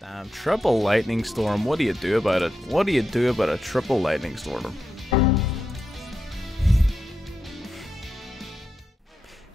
Damn, triple lightning storm. What do you do about it? What do you do about a triple lightning storm?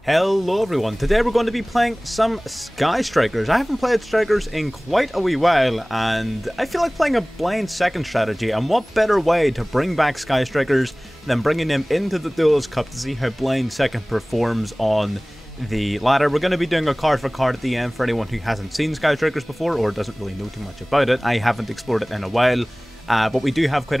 Hello everyone, today we're going to be playing some Sky Strikers. I haven't played Strikers in quite a wee while and I feel like playing a blind second strategy and what better way to bring back Sky Strikers than bringing them into the Duelist Cup to see how blind second performs on the ladder. We're going to be doing a card for card at the end for anyone who hasn't seen Sky before or doesn't really know too much about it. I haven't explored it in a while, uh, but we do have quite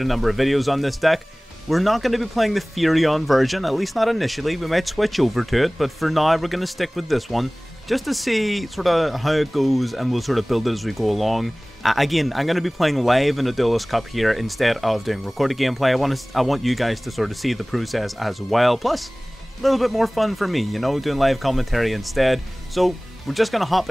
a number of videos on this deck. We're not going to be playing the Furion version, at least not initially. We might switch over to it, but for now we're going to stick with this one just to see sort of how it goes and we'll sort of build it as we go along. Uh, again, I'm going to be playing live in the Duelist Cup here instead of doing recorded gameplay. I want to, I want you guys to sort of see the process as well. Plus, a little bit more fun for me, you know, doing live commentary instead. So we're just going to hop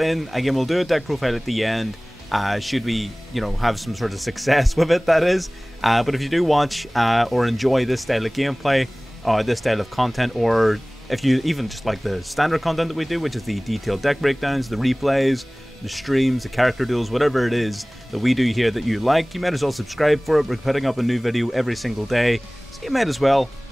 in. Again, we'll do a deck profile at the end. Uh, should we, you know, have some sort of success with it, that is. Uh, but if you do watch uh, or enjoy this style of gameplay, or this style of content, or if you even just like the standard content that we do, which is the detailed deck breakdowns, the replays, the streams, the character duels, whatever it is that we do here that you like, you might as well subscribe for it. We're putting up a new video every single day, so you might as well.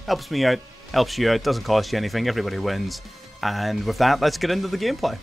Helps me out, helps you out, doesn't cost you anything, everybody wins. And with that, let's get into the gameplay.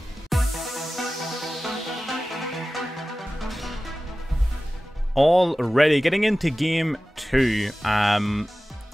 Already getting into game two. Um,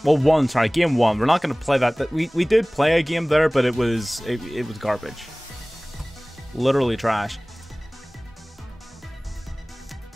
well, one. Sorry, game one. We're not going to play that. We we did play a game there, but it was it, it was garbage. Literally trash.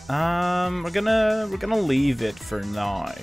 Um, we're gonna we're gonna leave it for now.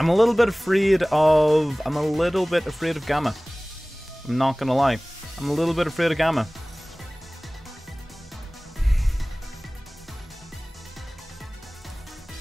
I'm a little bit afraid of I'm a little bit afraid of Gamma. I'm not gonna lie. I'm a little bit afraid of Gamma.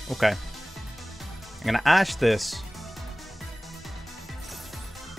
Okay. I'm gonna ash this.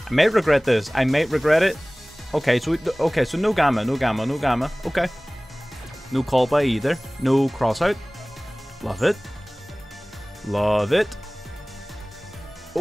I may regret this. I may regret it. Okay, so okay, so no gamma, no gamma, no gamma. Okay. No call by either. No cross out. Love it. Love it.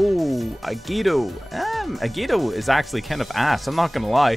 Oh, Agido. Um, Agido is actually kind of ass. I'm not gonna lie.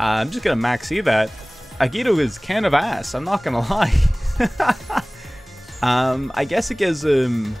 Uh, I'm just gonna max see that. Agido is kind of ass. I'm not gonna lie. Um, I guess it gives him...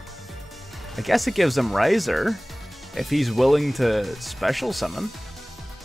I guess it gives him Riser, if he's willing to special summon.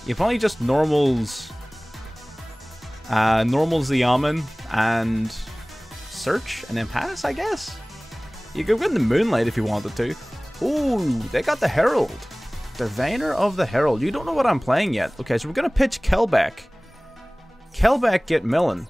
You probably just normals... Uh, normals the Yaman and search and then pass, I guess? You could win the Moonlight if you wanted to. Ooh, they got the Herald. Diviner of the Herald. You don't know what I'm playing yet. Okay, so we're going to pitch Kelbek. Kelbek get Millen.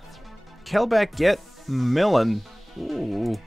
Kelbek get Millen. Ooh.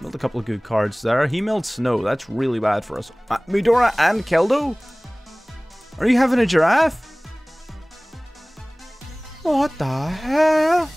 Milled a couple of good cards there. He milled Snow. That's really bad for us. Uh, Mudora and Keldo? Are you having a giraffe? What the hell?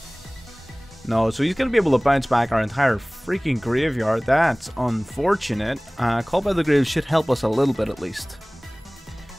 No, so he's going to be able to bounce back our entire freaking graveyard. That's unfortunate. Uh, Call by the Grave should help us a little bit at least.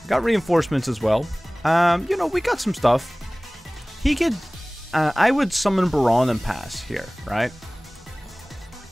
Got reinforcements as well. Um, you know, we got some stuff. He could... Uh, I would summon Baron and pass here, right?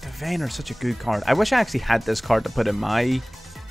The Diviner is such a good card. I wish I actually had this card to put in my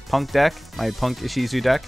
Punk deck, my Punk Ishizu deck.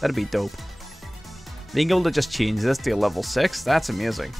That'd be dope. Being able to just change this to a level 6, that's amazing.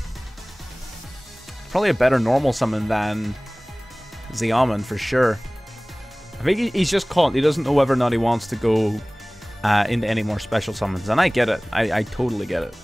Probably a better normal summon than Xiamen for sure. I think he's just caught. He doesn't know whether or not he wants to go uh, into any more special summons. And I get it. I, I totally get it.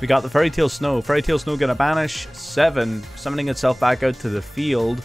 We got the Fairy Tail Snow. Fairy Tail Snow gonna banish. Seven, summoning itself back out to the field.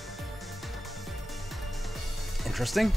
Interesting.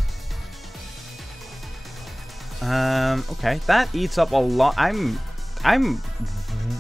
Um, okay, that eats up a lot. I'm, I'm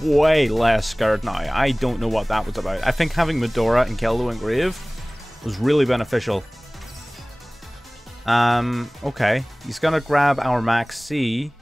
way less scared now. I don't know what that was about. I think having Mudora and Keldo and Grave was really beneficial. Um, okay. He's gonna grab our Max C.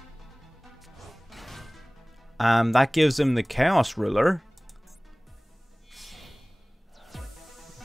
Um, that gives him the Chaos Ruler.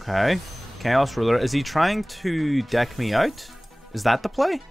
Okay. Chaos Ruler. Is he trying to deck me out? Is that the play?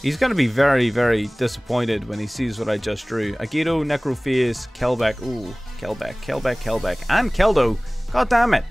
He's going to be very, very disappointed when he sees what I just drew. Agido, Necroface, Kelbek. Ooh, Kelbek, Kelbek, Kelbek. And Keldo. God damn it.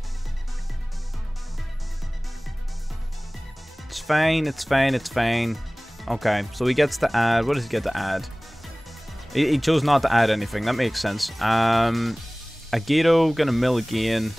It's fine, it's fine, it's fine. Okay, so he gets to add... What does he get to add? He, he chose not to add anything. That makes sense. Um, Agido gonna mill again.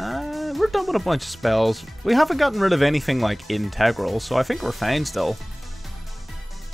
Uh, we're done with a bunch of spells. We haven't gotten rid of anything like integral, so I think we're fine still.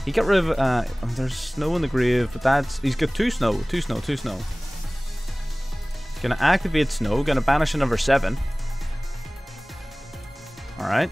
He got rid of, uh, oh, there's snow in the grave, but that's, he's got two snow, two snow, two snow. Gonna activate snow, gonna banish a number seven. Alright.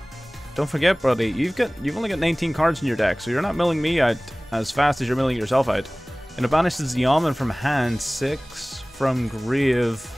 Don't forget, buddy, you've got, you've only got 19 cards in your deck, so you're not milling me out as fast as you're milling yourself out. Gonna banish the Yaman from hand, six from grave.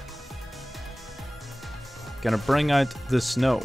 Gonna bring out the snow.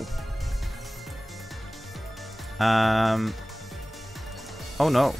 Um, Oh no.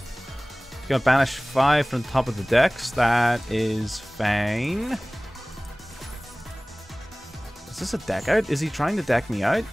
Gonna banish five from the top of the decks. That is fine. Is this a deck out? Is he trying to deck me out?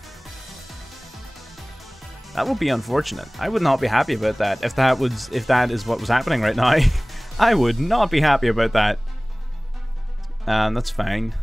That would be unfortunate. I would not be happy about that if that was if that is what was happening right now. I would not be happy about that. Um, that's fine.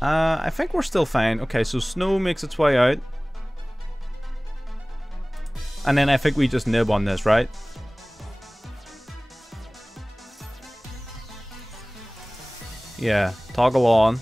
Uh, I think we're still fine. Okay, so snow makes its way out. And then I think we just nib on this, right? Yeah, toggle on.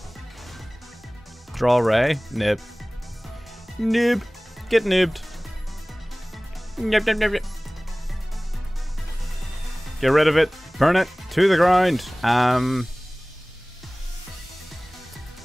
Draw ray, nib. Nib. Get nibbed. Nib, nib, nib, nib. Get rid of it. Burn it to the ground. Um.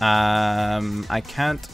Um, I can't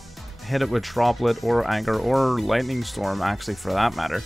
hit it with Droplet or Anger or Lightning Storm, actually, for that matter.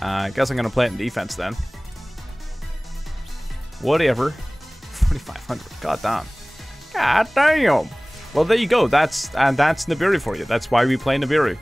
Uh, I guess I'm going to play it in defense then. Whatever. 4,500. God damn. God damn. Well, there you go. That's uh, that's Nibiru for you. That's why we play Nibiru.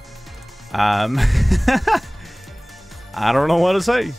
Um, I don't know what to say.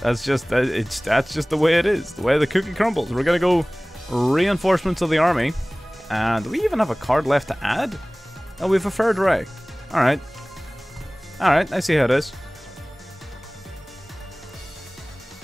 That's just it's that's just the way it is. The way the cookie crumbles. We're gonna go reinforcements of the army. And do we even have a card left to add? Oh, we have a third ray. Alright. Alright, I see how it is.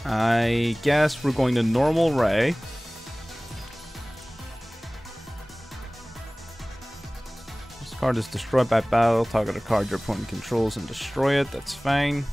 I guess we're going to normal ray. This card is destroyed by battle. Target a card your opponent controls and destroy it. That's fine.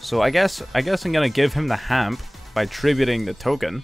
So I guess I guess I'm gonna give him the hamp by tributing the token.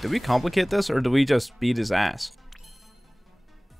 Do we complicate this or do we just beat his ass?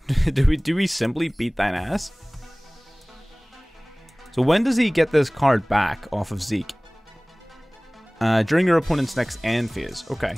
do we do we simply beat that ass? So when does he get this card back off of Zeke? Uh, during your opponent's next end phase. Okay,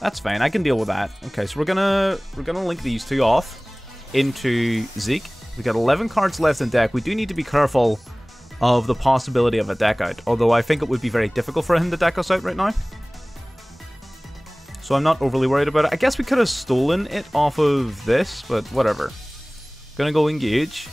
that's fine. I can deal with that. Okay, so we're gonna we're gonna link these two off into Zeke. We got 11 cards left in deck. We do need to be careful of the possibility of a deck out. Although I think it would be very difficult for him to deck us out right now. So I'm not overly worried about it. I guess we could have stolen it off of this, but whatever. Gonna go engage.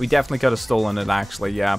We definitely could have stolen it, actually, yeah.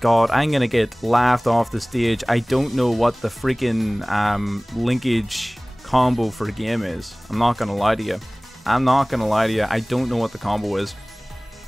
God, I'm gonna get laughed off the stage. I don't know what the freaking um, linkage combo for the game is. I'm not gonna lie to you. I'm not gonna lie to you. I don't know what the combo is.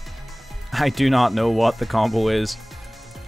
I do not know what the combo is.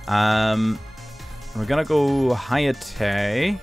Um, we're gonna go Hayate.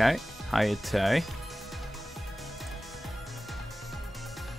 Okay, Hayate.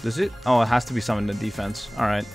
Does it? Oh, it has to be summoned in defense. Alright.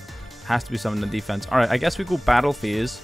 Has to be summoned in defense. Alright, I guess we go battle phase.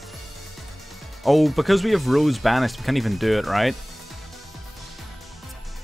Oh, because we have Roze banished, we can't even do it, right?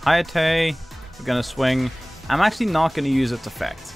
Hayate. We're gonna swing. I'm actually not gonna use its effect.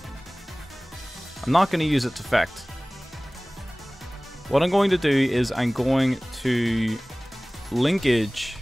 I'm not gonna use its effect. What I'm going to do is I'm going to linkage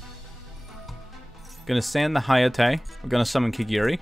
Gonna send the Hayate. We're gonna summon Kagari.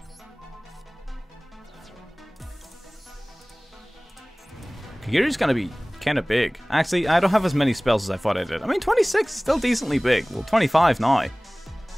Kagari's gonna be kind of big. Actually, I don't have as many spells as I thought I did. I mean, 26 is still decently big. Well, 25 now.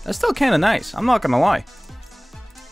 That's still kind of nice. I'm not gonna lie.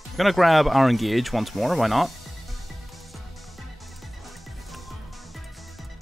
I'm gonna grab our engage once more. Why not?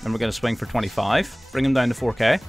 Then we're gonna swing for 25. Bring him down to 4k.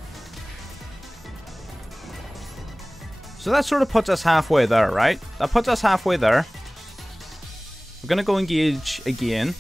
So that sort of puts us halfway there, right? That puts us halfway there. We're gonna go engage again.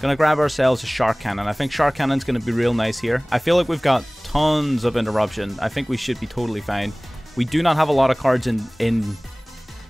Gonna grab ourselves a Shark Cannon. I think Shark Cannon's gonna be real nice here. I feel like we've got tons of interruption. I think we should be totally fine. We do not have a lot of cards in, in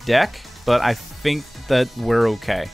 deck, but I think that we're okay.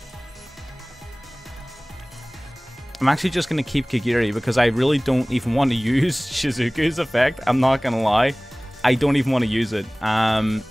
I'm actually just going to keep Kagari because I really don't even want to use Shizuku's effect. I'm not going to lie. I don't even want to use it. Um,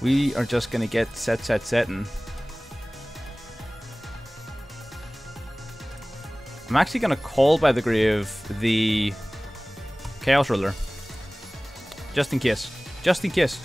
we are just going to get set, set, setting. I'm actually going to call by the grave the Chaos Ruler. Just in case. Just in case.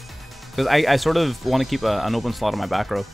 Because I, I sort of want to keep a, an open slot on my back row.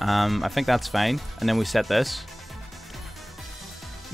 Um, I think that's fine. And then we set this.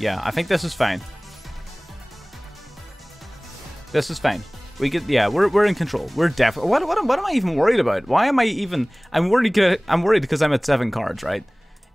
Yeah, I think this is fine. This is fine. We get yeah, we're we're in control. We're definitely what what what am I even worried about? Why am I even I'm worried I'm worried because I'm at 7 cards, right?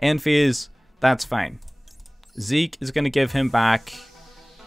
Anphase, that's fine. Zeke is going to give him back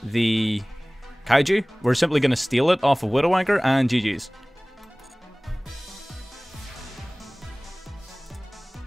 the Kaiju. We're simply going to steal it off of Widow Anchor and GG's.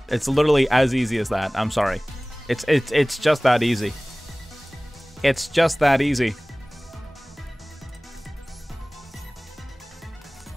It's literally as easy as that. I'm sorry. It's it's it's just that easy. It's just that easy.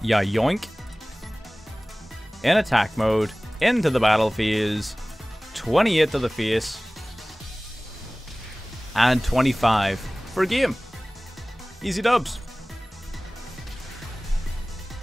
Yeah, yoink. In attack mode, into the battlefield, 28 to the face, and 25 for a game. Easy dubs.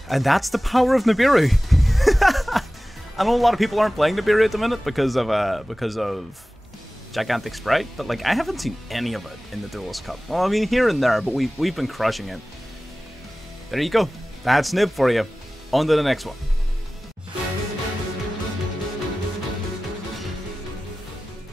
And that's the power of Nibiru. I know a lot of people aren't playing Nibiru at the minute because of uh because of gigantic Spright, but like I haven't seen any of it in the Duelist Cup. Well, I mean here and there, but we we've been crushing it. There you go. That's Nib for you. On to the next one.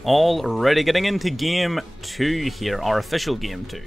Already getting into game two here, our official game two.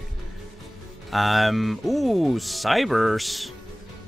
Um, ooh, Cybers.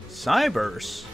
Cybers.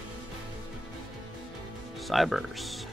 Cybers.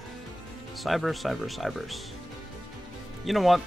Cybers, Cybers, Cybers you know what?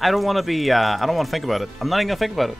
I don't want to be, uh, I don't want to think about it. I'm not even going to think about it.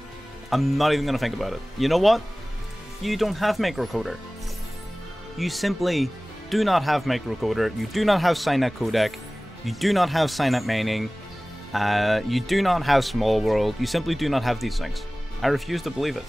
I'm not even going to think about it. You know what? You don't have Microcoder. You simply do not have Microcoder. You do not have Cynet Codec. You do not have Cynet Mining. Uh, you do not have Small World. You simply do not have these things. I refuse to believe it.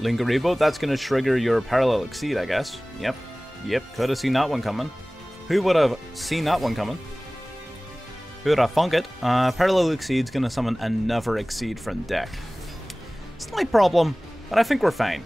Linkuriboh, that's going to trigger your Parallel Exceed, I guess. Yep. Yep, could have seen that one coming. Who would have seen that one coming? Who would have thunk it? Uh, Parallel Exceed's gonna summon another Exceed from deck. Slight problem, but I think we're fine.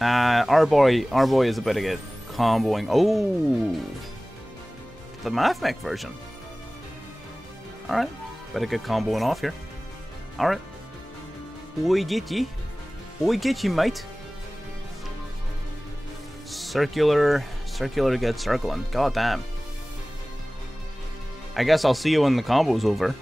Uh, our boy, our boy is about to get comboing. Oh, the math Mathmech version. All right, better get comboing off here. All right, we get ye, we get you, mate. Circular Circular gets circling. God damn. I guess I'll see you when the combo's over.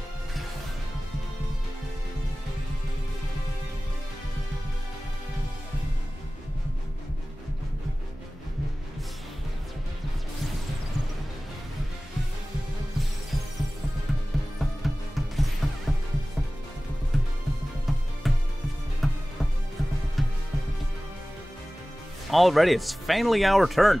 Already, it's finally our turn.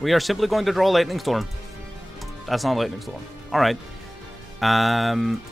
We are simply going to draw Lightning Storm. That's not Lightning Storm. Alright. Um,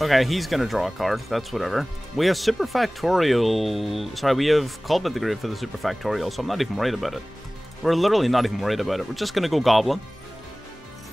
okay, he's going to draw a card. That's whatever. We have Super Factorial... Sorry, we have Called by the Grave for the Super Factorial, so I'm not even worried about it. We're literally not even worried about it. We're just going to go Goblin.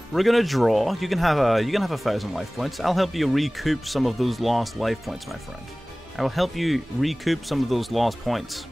We're gonna draw. You can have a you can have a thousand life points. I'll help you recoup some of those lost life points, my friend. I will help you recoup some of those lost points.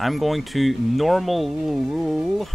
I'm going to normal...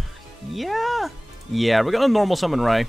Yeah? Yeah, we're gonna normal summon Ray.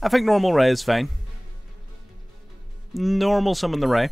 I think normal Ray is fine. Normal summon the Ray.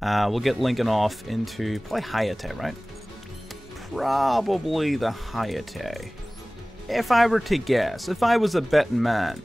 Uh, we'll get Lincoln off into probably Hayate, right? Probably the Hayate. If I were to guess, if I was a betting man,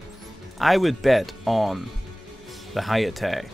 I would bet on the Hayate.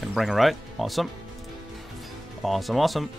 And bring her out. Awesome. Awesome, awesome.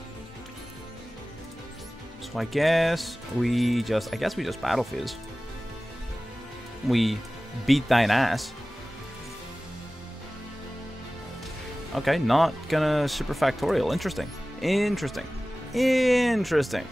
So I guess we just, I guess we just battle fizz. We beat thine ass. Okay, not gonna super factorial. Interesting. Interesting. Interesting.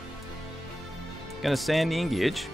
Gonna send the engage.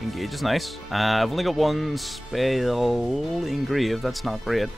Engage is nice. Uh, I've only got one spell in engrave. That's not great.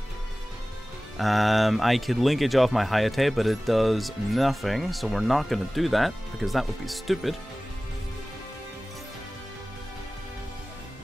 Um, I could linkage off my Hayate, but it does nothing, so we're not going to do that, because that would be stupid.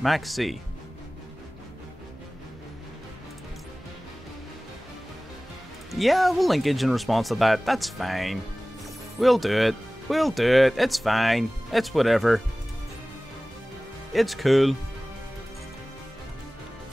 Max C. Yeah, we'll linkage in response to that. That's fine. We'll do it. We'll do it. It's fine. It's whatever. It's cool.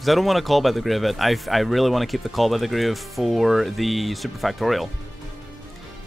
Because I don't want to call by the Grave it. I, I really want to keep the call by the Grave for the Super Factorial.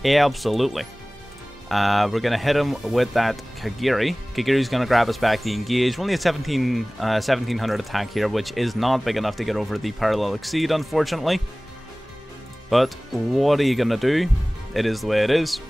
Absolutely. Uh, we're going to hit him with that Kagari. Kagari's going to grab us back the engage. We're only at 17, uh, 1700 attack here, which is not big enough to get over the Parallel Exceed, unfortunately. But what are you going to do? It is the way it is.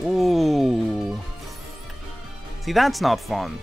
Ooh. See, that's not fun.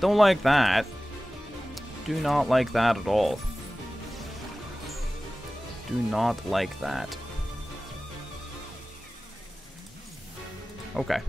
Don't like that. Do not like that at all. Do not like that. Okay.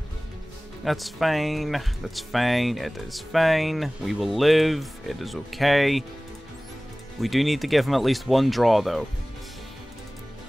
That's fine. That's fine. It is fine. We will live. It is okay. We do need to give him at least one draw, though.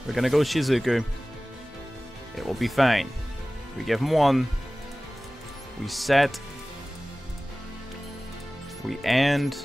We're gonna go Shizuku. It will be fine. We give him one. We set. We end.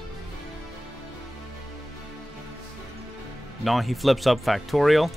Now he flips up Factorial.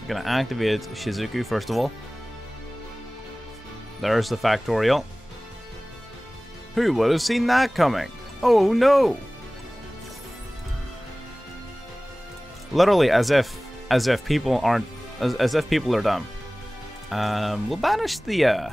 I'm gonna activate Shizuku first of all. There's the Factorial. Who would have seen that coming? Oh no! Literally as if as if people aren't as, as if people are dumb. Um, we'll banish the uh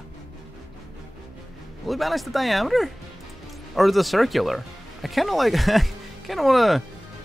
Will we banish the diameter? Or the circular? I kinda like kinda wanna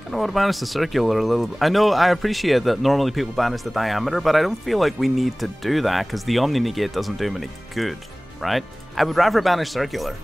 kind of want to banish the circular a little. I know, I appreciate that normally people banish the diameter, but I don't feel like we need to do that because the Omni Negate doesn't do him any good, right? I would rather banish circular.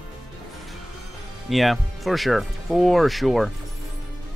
Yeah, for sure. For sure.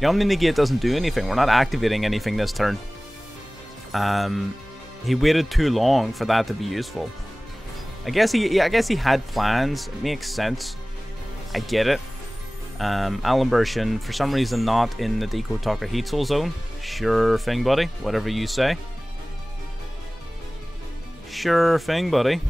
The Omni Negate doesn't do anything. We're not activating anything this turn. Um, he waited too long for that to be useful. I guess he, I guess he had plans. It makes sense. I get it. Um, Alan Bershin, for some reason not in the Decode Talker Heatsoul Zone. Sure thing, buddy. Whatever you say. Sure thing, buddy.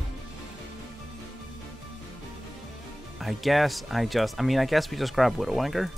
I guess I just... I mean, I guess we just grab Widow Anchor.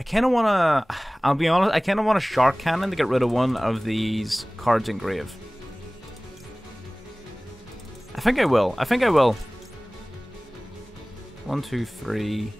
I kind of want to... I'll be honest, I kind of want a Shark Cannon to get rid of one of these cards in Grave. I think I will. I think I will. One, two, three.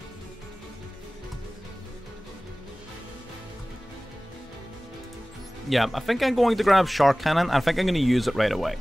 Yeah, I think I'm going to grab Shark Cannon. I think I'm going to use it right away.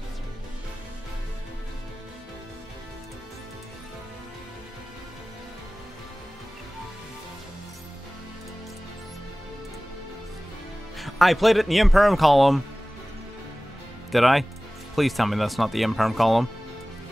I played it in the Imperm column. Did I? Please tell me that's not the Imperm column.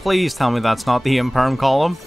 Please tell me that's not the imperm column.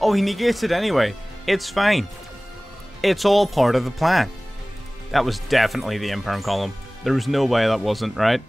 Oh, he negated anyway. It's fine. It's all part of the plan. That was definitely the imperm column. There was no way that wasn't, right?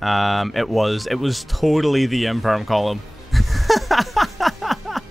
Um, it was. It was totally the imperm column.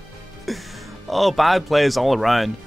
oh, bad plays all around.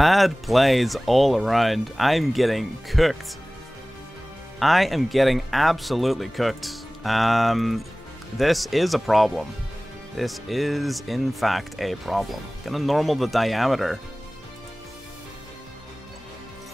Bad plays all around. I'm getting cooked. I am getting absolutely cooked. Um, this is a problem. This is, in fact, a problem. Gonna normal the diameter.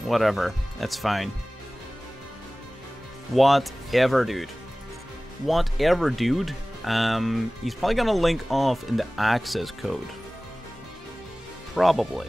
Whatever. That's fine. Whatever, dude. Whatever, dude. Um, he's probably gonna link off in the access code. Probably.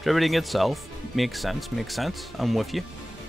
Distributing itself makes sense, makes sense. I'm with you.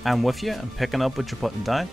I'm with you. I'm picking up what you're putting down.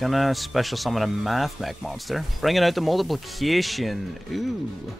Gonna special summon a math mech monster. Bringing out the multiplication. Ooh.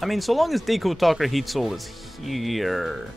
I mean, so long as Decode Talker Heatsoul is here.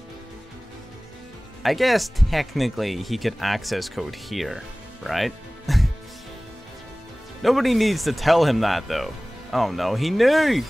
I guess technically he could access code here, right? Nobody needs to tell him that though. Oh no, he knew!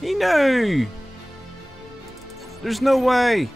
He knew! There's no way!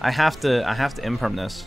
I have to I have to imperm this.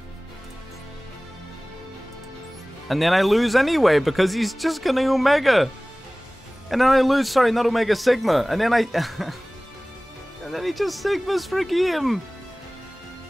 And then I lose anyway because he's just gonna Omega. And then I lose, sorry, not Omega Sigma. And then I And then he just Sigmas for game.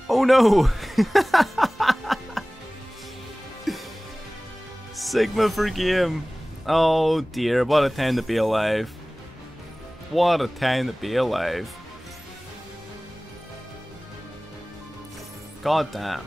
Oh no! Sigma for game. Oh dear, what a time to be alive. What a time to be alive. God damn.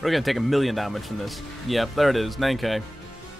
We're gonna take a million damage from this. Yep, there it is, 9k.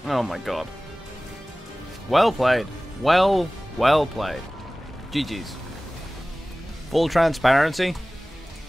Oh my god. Well played. Well, well played. GG's. Full transparency,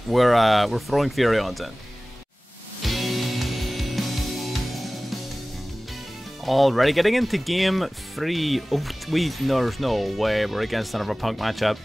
we're uh, we're throwing Furions in. Already getting into game three. Oh, we no, there's no way we're against another punk matchup.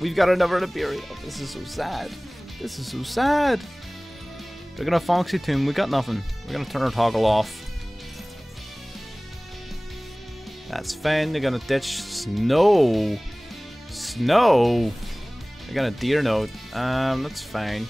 We've got another Nibiru. Oh, this is so sad. This is so sad. They're gonna Foxy Tomb. We got nothing. We're gonna turn our toggle off. That's fine. They're gonna ditch Snow. Snow. They're gonna Deer Note. Um, that's fine.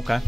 Okay.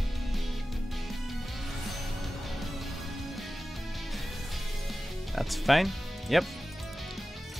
That's fine. Yep.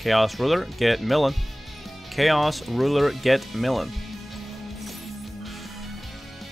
Chaos Ruler, get Millen. Chaos Ruler, get Millen.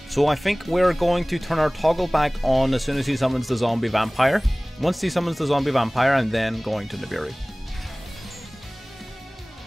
So I think we're going to turn our toggle back on as soon as he summons the zombie vampire. Once he summons the zombie vampire, and then going to Nibiru.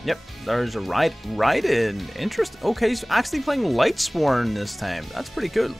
Yep, there's a right, right in. Interest. Okay, he's actually playing Lightsworn this time. That's pretty cool.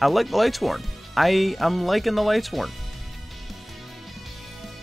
I like the Lightsworn. I am liking the Lightsworn.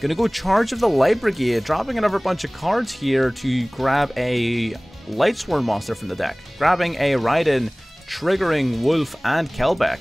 Gonna go charge of the Light Brigade, dropping another bunch of cards here to grab a Lightsworn monster from the deck. Grabbing a Raiden triggering Wolf and Kelbek.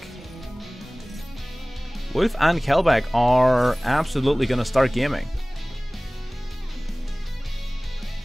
Wolf and Kelbek are absolutely to start gaming.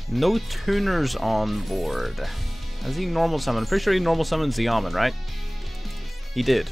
No tuners on board. Has he normal summoned? Pretty sure he normal summoned Xiamen, right? He did.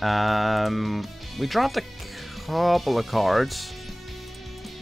Um, we dropped a couple of cards.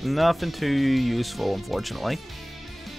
Nothing too useful, unfortunately.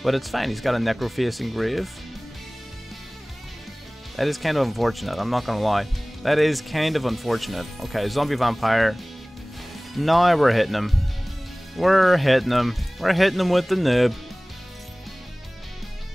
But it's fine, he's got a Necroface engrave. That is kind of unfortunate, I'm not gonna lie. That is kind of unfortunate. Okay, Zombie Vampire. Now we're hitting him. We're hitting him. We're hitting him with the nib.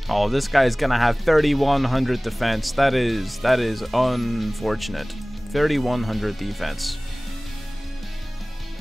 Oh, this guy's gonna have 3100 defense. That is, that is unfortunate. 3100 defense.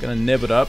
Gonna nib it up.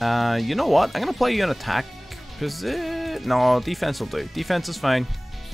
Uh, you know what? I'm gonna play you an attack. No, defense will do. Defense is fine.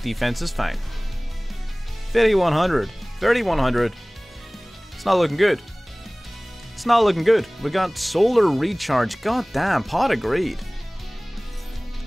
Defense is fine. 3100. 3100. It's not looking good. It's not looking good. We got solar recharge. God damn, pot agreed.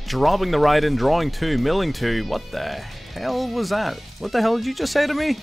Dropping the right in, drawing two, milling two. What the hell was that? What the hell did you just say to me?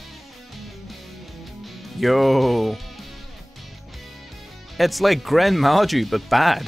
Yo. It's like Grand Maju, but bad.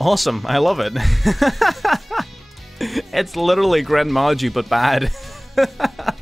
Awesome, I love it. it's literally Grand Magi, but bad.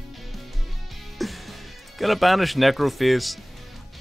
Gonna banish Necroface.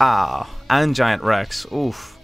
Ah, and Giant Rex. Oof.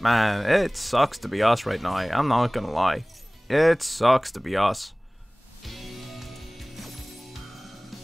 Man, it sucks to be us right now. I'm not gonna lie. It sucks to be us.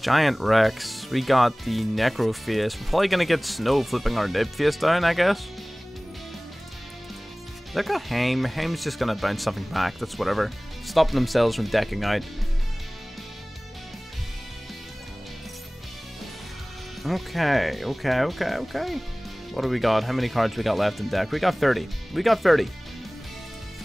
Giant Rex. We got the Necroface. We're probably gonna get Snow flipping our Nibface down, I guess. Look at Haim. Haim's just gonna bounce something back. That's whatever. Stopping themselves from decking out. Okay, okay, okay, okay. What do we got? How many cards we got left in deck? We got 30. We got 30.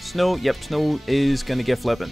Snow, yep, Snow is gonna get flipping.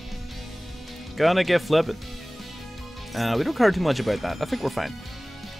Gonna get flipping. Uh, we don't care too much about that. I think we're fine.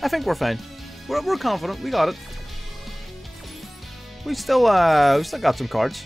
I think we're fine. We're, we're confident. We got it. We still, uh, we still got some cards.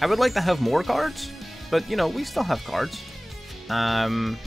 I would like to have more cards, but, you know, we still have cards. Um,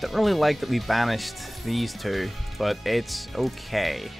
don't really like that we banished these two, but it's okay.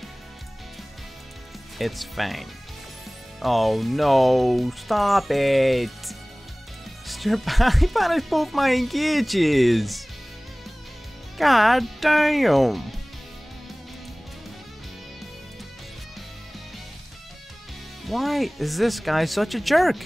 It's fine. Oh no, stop it! Strip I banished both my engages! God damn! Why is this guy such a jerk?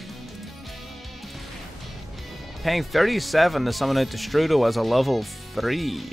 Paying 37 to summon out Destrudo as a level 3.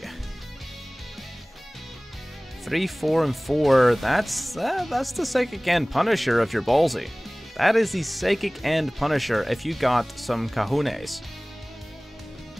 3, 4, and 4. That's uh, that's the Psychic End Punisher if you're ballsy. That is the Psychic End Punisher if you got some kahunes.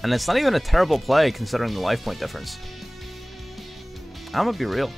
And it's not even a terrible play considering the life point difference. I'm gonna be real.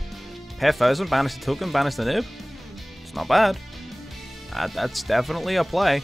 Pay 1000, banish the token, banish the noob. It's not bad. Uh, that's definitely a play.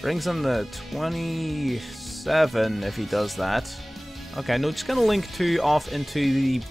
Brings him the 27 if he does that. Okay, no, just gonna link two off into the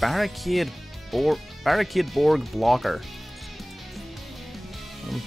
Barricade, Bor Barricade Borg blocker.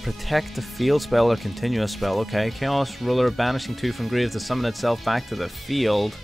Protect the field spell or continuous spell. Okay, Chaos Ruler banishing two from grave to summon itself back to the field.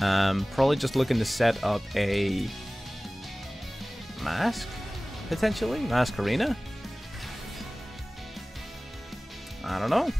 Um, probably just looking to set up a mask, potentially? Mask Arena? I don't know.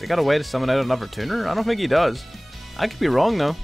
Has he got a way to summon out another tuner? I don't think he does. I could be wrong, though.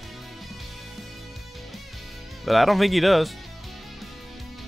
But I don't think he does.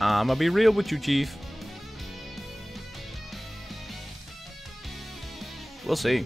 I'm gonna be real with you, Chief. We'll see.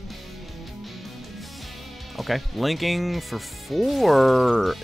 Okay, linking for four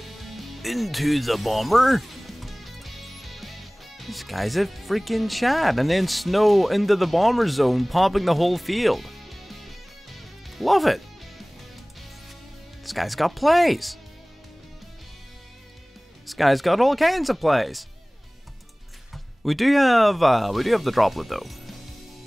into the bomber. This guy's a freaking Chad. And then Snow into the bomber zone, popping the whole field. Love it. This guy's got plays. This guy's got all kinds of plays. We do have uh, we do have the droplet though,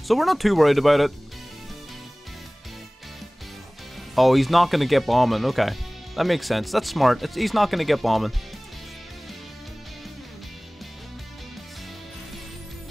so we're not too worried about it. Oh, he's not gonna get bombing. Okay, that makes sense. That's smart. It's, he's not gonna get bombing.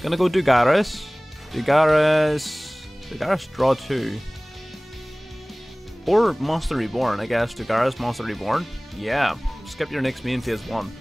Gonna go Dugares. Dugares. Dugares draw two. Or Monster Reborn, I guess. Dugares, Monster Reborn. Yeah. Skip your next main phase one.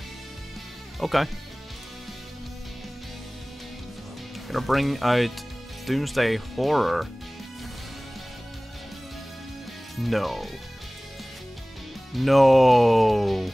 Okay. Gonna bring out Doomsday Horror. No. No.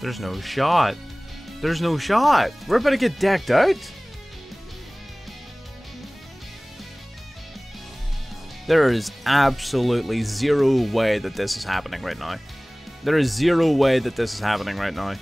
There's no shot. There's no shot. We're about to get decked out. There is absolutely zero way that this is happening right now. There is zero way that this is happening right now.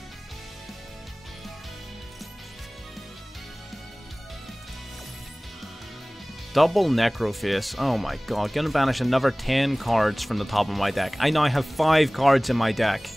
Double Necroface. Oh my god. Gonna banish another 10 cards from the top of my deck. I now have 5 cards in my deck.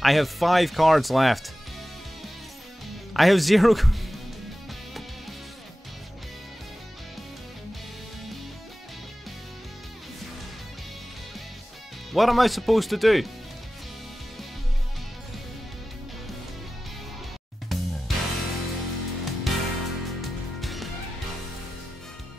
I have five cards left. I have zero... what am I supposed to do?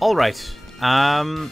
Alright. Um,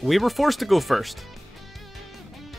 we were forced to go first.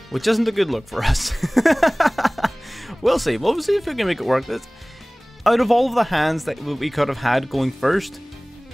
Which isn't a good look for us. we'll see. We'll see if we can make it work. Out of all of the hands that we could have had going first,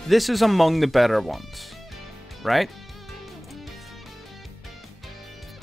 this is among the better ones. Right?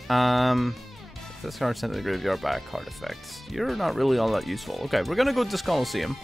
Um, if this card sent to the graveyard back card effects. You're not really all that useful. Okay, we're gonna go to Colosseum.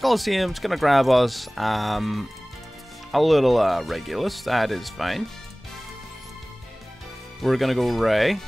Colosseum's gonna grab us um, a little uh, Regulus. That is fine. We're gonna go Ray.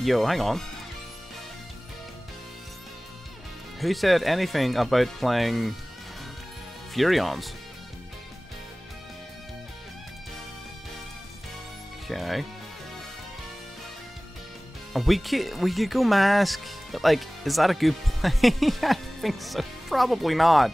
Yo, hang on. Who said anything about playing Furions? Okay. We could we could go mask, but like, is that a good play? I think so. Probably not.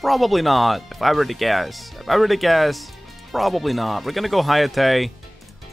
Probably not. If I were to guess, if I were to guess, probably not. We're gonna go Hayate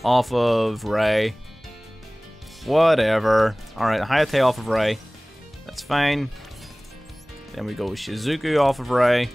off of Raye. Whatever. All right, Hayate off of Raye. That's fine. Then we go Shizuku off of Raye.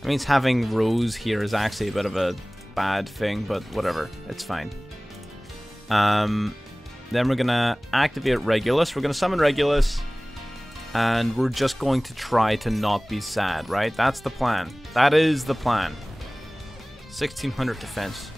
That means having Roze here is actually a bit of a bad thing, but whatever. It's fine. Um, then we're going to activate Regulus. We're going to summon Regulus. And we're just going to try to not be sad, right? That's the plan. That is the plan. 1600 defense.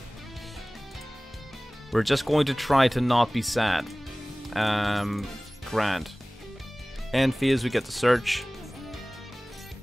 We're just going to try to not be sad. Um, grand. And phase, we get to search.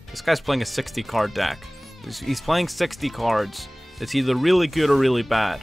This guy's playing a 60 card deck. He's playing 60 cards. It's either really good or really bad.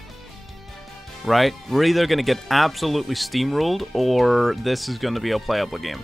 Right? We're either going to get absolutely steamrolled or this is going to be a playable game.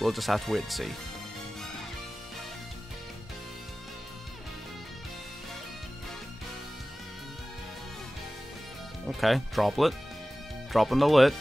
We'll just have to wait and see. Okay, droplet. Dropping the lit.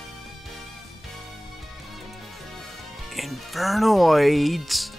Infernoids!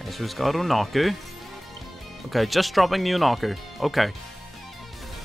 Okay, so he's got Onaku. Okay, just dropping the Onaku. Okay.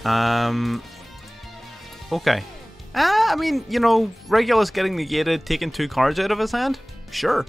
Um... Okay. Ah, I mean, you know, Regulus getting negated, taking two cards out of his hand? Sure.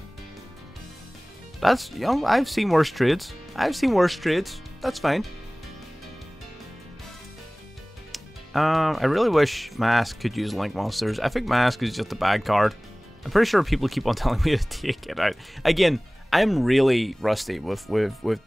That's, you know, I've seen worse trades. I've seen worse trades. That's fine. Um, I really wish Mask could use Link Monsters. I think Mask is just a bad card. I'm pretty sure people keep on telling me to take it out. Again, I'm really rusty with with with.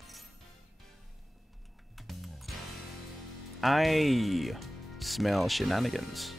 I smell shenanigans.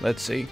Let's see.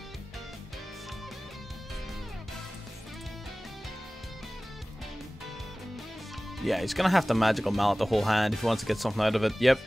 Yeah, he's gonna have to magical mallet the whole hand if he wants to get something out of it. Yep.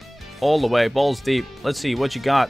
All the way, balls deep. Let's see, what you got?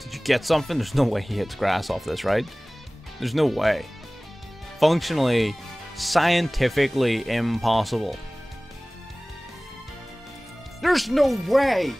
Did you get something? There's no way he hits grass off this, right? There's no way. Functionally, scientifically impossible. There's no way!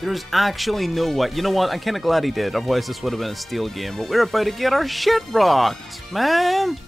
There's actually no way. You know what? I'm kind of glad he did. Otherwise, this would have been a steal game. But we're about to get our shit rocked, man!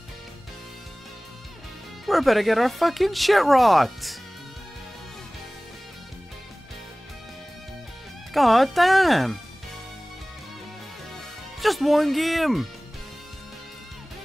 We're to get our fucking shit rocked. God damn. Just one game.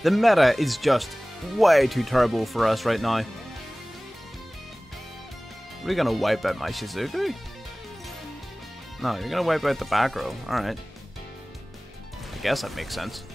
The meta is just way too terrible for us right now. We're gonna wipe out my Shizuku? No, you're gonna wipe out the back row. Alright. I guess that makes sense.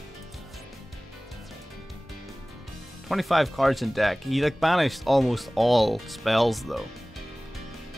25 cards in deck. He like banished almost all spells though.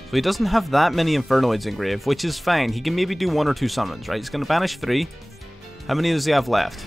So he doesn't have that many Infernoids in grave, which is fine. He can maybe do one or two summons, right? He's going to banish three. How many does he have left?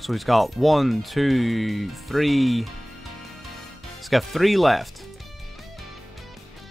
So he's got one, two, three. He's got three left.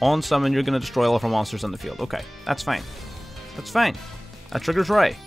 On summon, you're going to destroy all of our monsters on the field. Okay, that's fine. That's fine. That triggers Raye.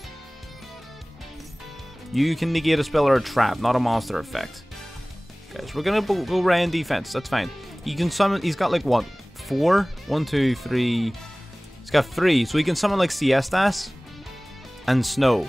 You can negate a spell or a trap, not a monster effect. Okay, so we're gonna go Raye defense. That's fine. You can summon. He's got like what? Four? One, two, three. He's got three, so he can summon like Siestas and Snow,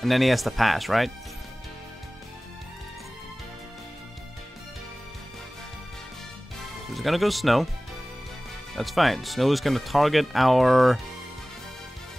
and then he has to pass, right? So he's gonna go Snow. That's fine. Snow is gonna target our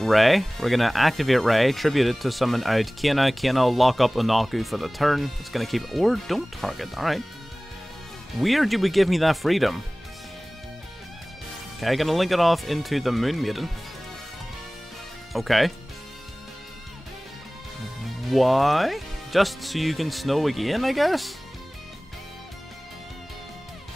Raye. We're going to activate Raye, tribute it to summon out Kiana. Kiana will lock up Onaku for the turn. It's going to keep... Or don't target. Alright. Weird you would give me that freedom. Okay, gonna link it off into the Moon Maiden. Okay. Why? Just so you can snow again, I guess?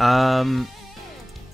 Um,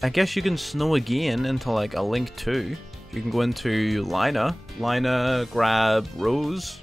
I guess you can snow again into like a Link 2. You can go into Lina. Lina, grab Rose.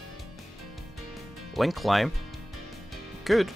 Link climb. Good.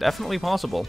Definitely possible.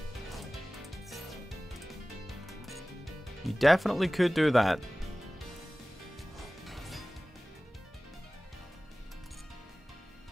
You definitely could do that.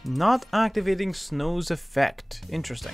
Not activating Snow's effect. Interesting.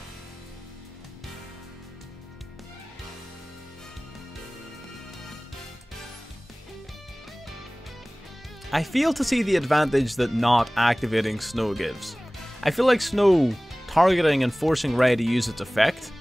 I feel to see the advantage that not activating Snow gives. I feel like Snow targeting and forcing Raye to use its effect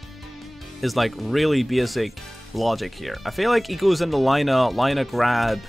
is like really basic logic here. I feel like he goes into Lina, Lina grab,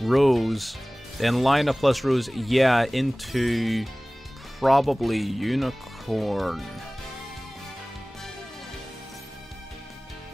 Rose, then Lina plus Rose, yeah, into probably Unicorn.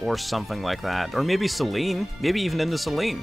Or something like that. Or maybe Selene. Maybe even into Selene.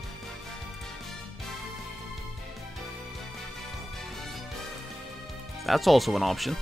That's also an option.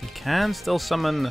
You can still summon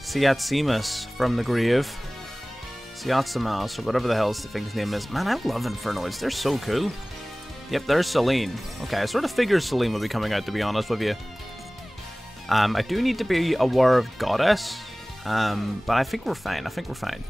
Siatsimus from the grave. Siatsamas, or whatever the hell the thing's name is. Man, I love Infernoids. They're so cool. Yep, there's Selene. Okay, I sort of figured Selene would be coming out, to be honest with you. Um, I do need to be aware of Goddess. Um, but I think we're fine. I think we're fine.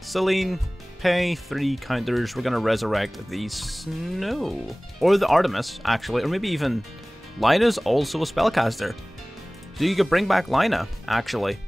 Selene, pay three counters. We're going to resurrect the Snow. Or the Artemis, actually. Or maybe even... Lina's also a spellcaster. So you could bring back Lina, actually.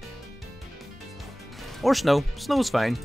Or Snow. Snow's fine.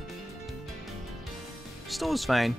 Snow's fine.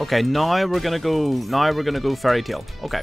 Okay, now we're gonna go. Now we're gonna go Fairy Tail. Okay.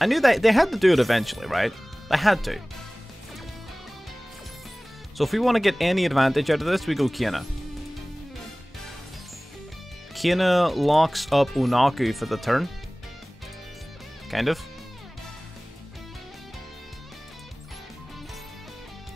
I knew that they had to do it eventually, right? They had to. So if we want to get any advantage out of this, we go Kiana. Kiana locks up Unaku for the turn. Kind of.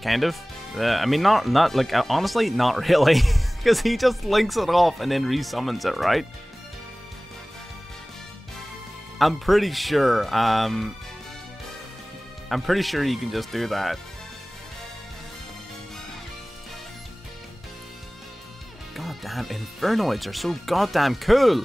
Kind of. Uh, I mean, not, not like, honestly, not really. Because he just links it off and then resummons it, right? I'm pretty sure, um... I'm pretty sure you can just do that. Goddamn, Infernoids are so goddamn cool!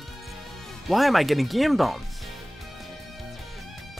Why am I getting gamed on?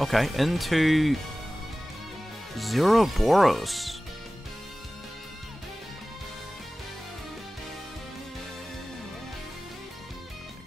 Okay, into... Zeroboros.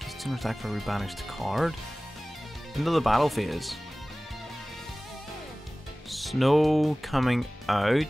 He's to attack for a banished card into the battle phase. Snow coming out.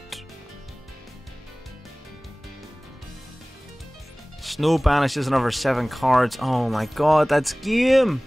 Snow banishes another seven cards. Oh my god, that's game!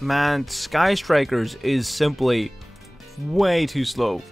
Man, Sky Strikers is simply way too slow.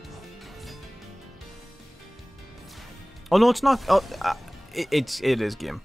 Oh no, it's not. Oh, uh, it, it's it is game.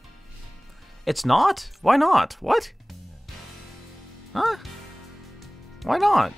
It's not. Why not? What? Huh? Why not?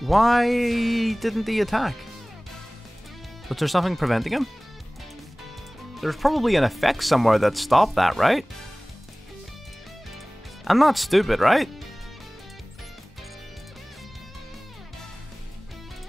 Why didn't he attack? Was there something preventing him? There's probably an effect somewhere that stopped that, right? I'm not stupid, right?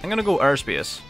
I'm gonna go airspace.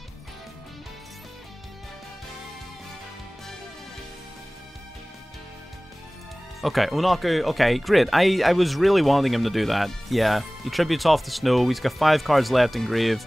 Okay, Unaku, okay, great. I, I was really wanting him to do that. Yeah, he tributes off the snow. He's got five cards left in Grave.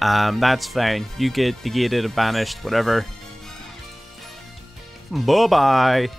Um, that's fine. You get negated or banished, whatever. Bye-bye.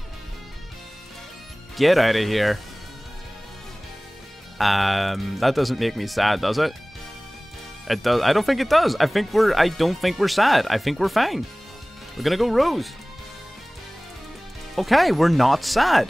Get out of here. Um, that doesn't make me sad, does it? It does. I don't think it does. I think we're. I don't think we're sad. I think we're fine. We're gonna go Roze. Okay, we're not sad.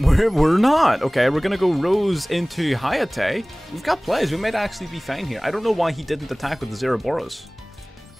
We're, we're not. Okay, we're to go Roze into Hayate. We've got plays. We might actually be fine here. I don't know why he didn't attack with the Zeroboros.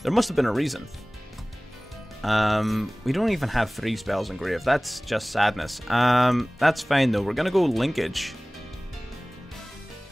There must have been a reason. Um, we don't even have three spells in Grave. That's just sadness. Um, that's fine though. We're to go Linkage.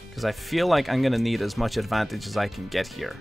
Because I feel like I'm to need as much advantage as I can get here.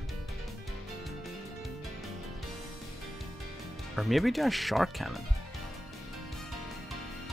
Or maybe do a Shark Cannon.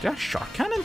Do a Shark Cannon?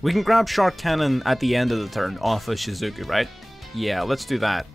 We can grab Shark Cannon at the end of the turn off of Shizuku, right? Yeah, let's do that.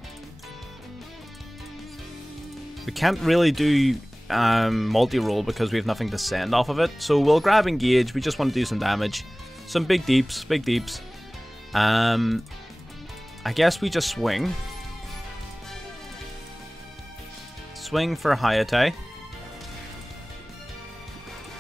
We can't really do um, Multirole because we have nothing to send off of it. So we'll grab Engage. We just want to do some damage. Some big deeps, big deeps. Um, I guess we just swing. Swing for Hayate.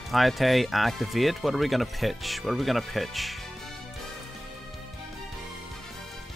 Hayate activate. What are we going to pitch? What are we going to pitch?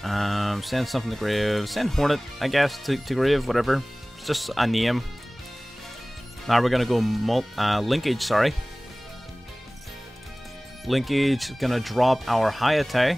Um, send something to Grave. Send Hornet, I guess, to, to Grave, whatever. It's just a name. Now we're gonna go mul uh, linkage, sorry. Linkage, gonna drop our Hayate.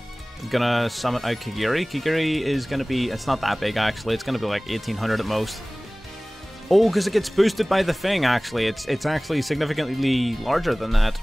Gonna summon out Kagari. Kagari is gonna be, it's not that big actually, it's gonna be like 1800 at most. Oh, because it gets boosted by the thing actually. It's, it's actually significantly larger than that.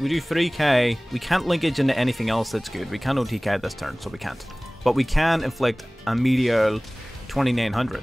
We do 3k. We can't linkage into anything else that's good. We can't OTK this turn, so we can't but we can inflict a Meteor 2900.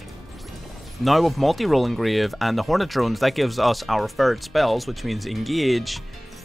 Now with Multirole engrave and the Hornet drones, that gives us our third spells, which means engage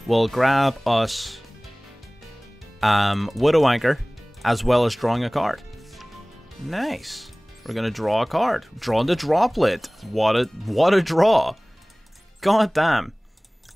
will grab us um, Widow Anchor, as well as drawing a card. Nice. We're gonna draw a card. Drawing the droplet. What a what a draw. God damn.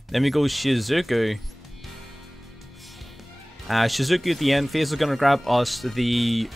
Then we go Shizuku. Uh, Shizuku at the end phase is to grab us the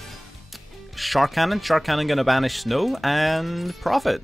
Shark Cannon. Shark Cannon to banish Snow and Profit.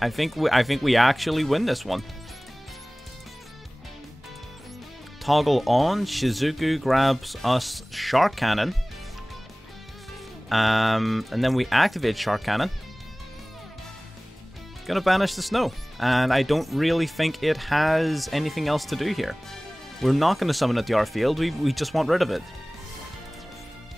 I think we, I think we actually win this one. Toggle on. Shizuku grabs us Shark Cannon. Um, and then we activate Shark Cannon. Gonna banish the snow. And I don't really think it has anything else to do here. We're not to summon at the R field, we, we just want rid of it.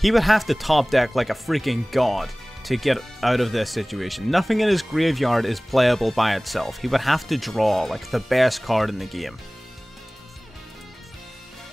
He would have to top deck like a freaking god to get out of this situation. Nothing in his graveyard is playable by itself. He would have to draw like the best card in the game.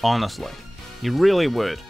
Honestly. He really would.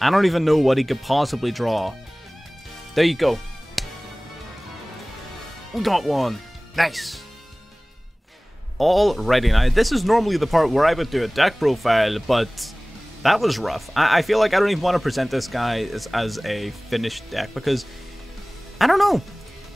I don't even know what he could possibly draw. There you go. We got one. Nice. Alrighty, now this is normally the part where I would do a deck profile, but that was rough. I, I feel like I don't even want to present this guy as, as a finished deck because, I don't know,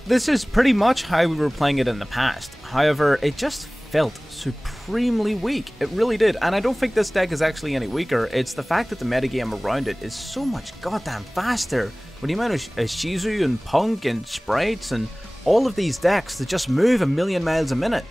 this is pretty much how we were playing it in the past. However, it just felt supremely weak. It really did. And I don't think this deck is actually any weaker. It's the fact that the metagame around it is so much goddamn faster. The amount of uh, Shizu and Punk and Sprights and all of these decks that just move a million miles a minute.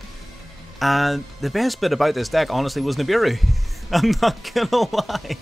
And the best bit about this deck, honestly, was Nibiru. I'm not gonna lie.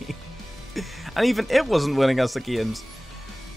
and even it wasn't winning us the games.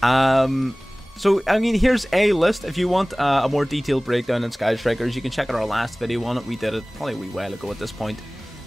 Um, so, I mean, here's a list. If you want uh, a more detailed breakdown in Sky Strikers, you can check out our last video on it. We did it probably a wee while ago at this point.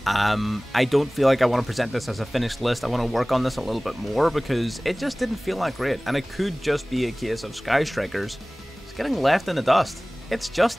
Um, I don't feel like I want to present this as a finished list. I want to work on this a little bit more because it just didn't feel that great. And it could just be a case of Sky Strikers. It's getting left in the dust. It's just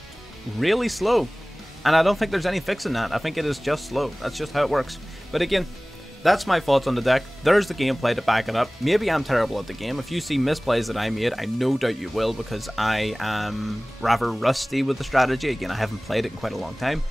really slow. And I don't think there's any fixing that. I think it is just slow. That's just how it works. But again, that's my thoughts on the deck. There's the gameplay to back it up. Maybe I'm terrible at the game. If you see misplays that I made, I no doubt you will because I am rather rusty with the strategy. Again, I haven't played it in quite a long time.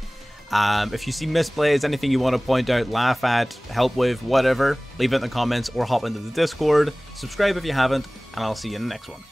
Um, if you see misplays, anything you want to point out, laugh at, help with, whatever, leave it in the comments or hop into the Discord. Subscribe if you haven't, and I'll see you in the next one.